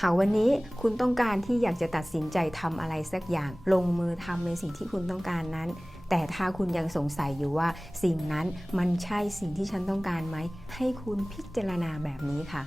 หากวันนี้คุณต้องการที่อยากจะตัดสินใจทำอะไรสักอย่าง ลงมือทำในสิ่งที่คุณต้องการนั้น แต่ถ้าคุณยังสงสัยอยู่ว่าสิ่งนั้นมันใช่สิ่งที่ฉันต้องการไหม ให้คุณพิจารณาแบบนี้ค่ะ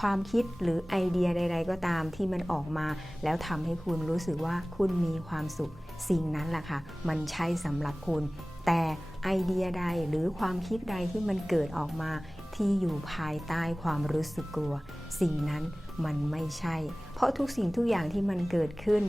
ความคิดหรือไอเดียใด ๆ ก็ตามที่มันออกมา แล้วทำให้คุณรู้สึกว่าคุณมีความสุข สิ่งนั้นแหละค่ะ มันใช่สำหรับคุณ แต่ไอเดียใดหรือความคิดใดที่มันเกิดออกมาที่อยู่ภายใต้ความรู้สึกกลัว สิ่งนั้นมันไม่ใช่ เพราะทุกสิ่งทุกอย่างที่มันเกิดขึ้น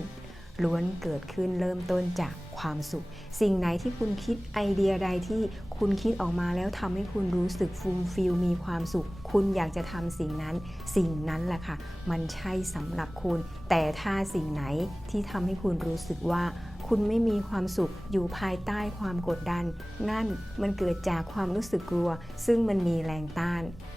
ล้วนเกิดขึ้นเริ่มต้นจากความสุข สิ่งไหนที่คุณคิดไอเดียใดที่คุณคิดออกมาแล้วทำให้คุณรู้สึกฟูลฟิลมีความสุข คุณอยากจะทำสิ่งนั้น สิ่งนั้นแหละค่ะ มันใช่สำหรับคุณ แต่ถ้าสิ่งไหนที่ทำให้คุณรู้สึกว่าคุณไม่มีความสุขอยู่ภายใต้ความกดดัน นั่นมันเกิดจากความรู้สึกกลัว ซึ่งมันมีแรงต้าน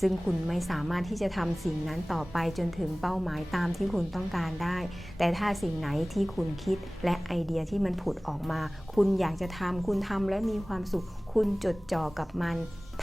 ซึ่งคุณไม่สามารถที่จะทำสิ่งนั้นต่อไปจนถึงเป้าหมายตามที่คุณต้องการได้ แต่ถ้าสิ่งไหนที่คุณคิดและไอเดียที่มันผุดออกมา คุณอยากจะทำคุณทำและมีความสุข คุณจดจ่อกับมัน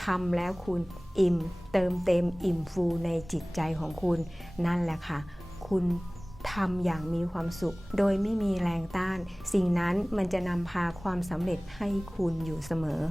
ทำแล้วคุณอิ่ม เติมเต็มอิ่มฟูในจิตใจของคุณ นั่นแหละค่ะ คุณทำอย่างมีความสุข โดยไม่มีแรงต้าน สิ่งนั้นมันจะนำพาความสำเร็จให้คุณอยู่เสมอ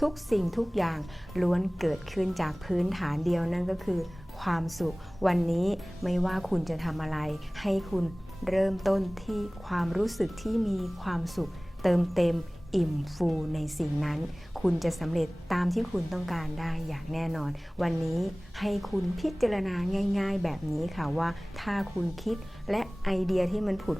ทุกสิ่งทุกอย่างล้วนเกิดขึ้นจากพื้นฐานเดียวนั่นก็คือ ความสุข วันนี้ไม่ว่าคุณจะทำอะไร ให้คุณเริ่มต้นที่ความรู้สึกที่มีความสุข เติมเต็ม อิ่มฟูในสิ่งนั้น คุณจะสำเร็จตามที่คุณต้องการได้อย่างแน่นอน วันนี้ให้คุณพิจารณาง่าย ๆ แบบนี้ค่ะว่า ถ้าคุณคิดและไอเดียที่มันผุด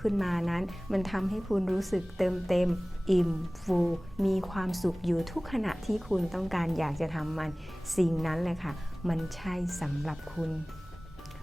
ขึ้นมานั้น มันทำให้คุณรู้สึกเติมเต็ม อิ่มฟู มีความสุขอยู่ทุกขณะที่คุณต้องการอยากจะทำมัน สิ่งนั้นเลยค่ะ มันใช่สำหรับคุณ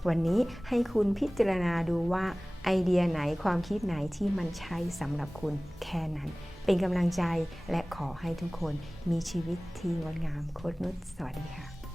วันนี้ให้คุณพิจารณาดูว่าไอเดียไหนความคิดไหนที่มันใช่สำหรับคุณแค่นั้น เป็นกำลังใจและขอให้ทุกคนมีชีวิตที่งดงามโคตรนุชสวัสดีค่ะ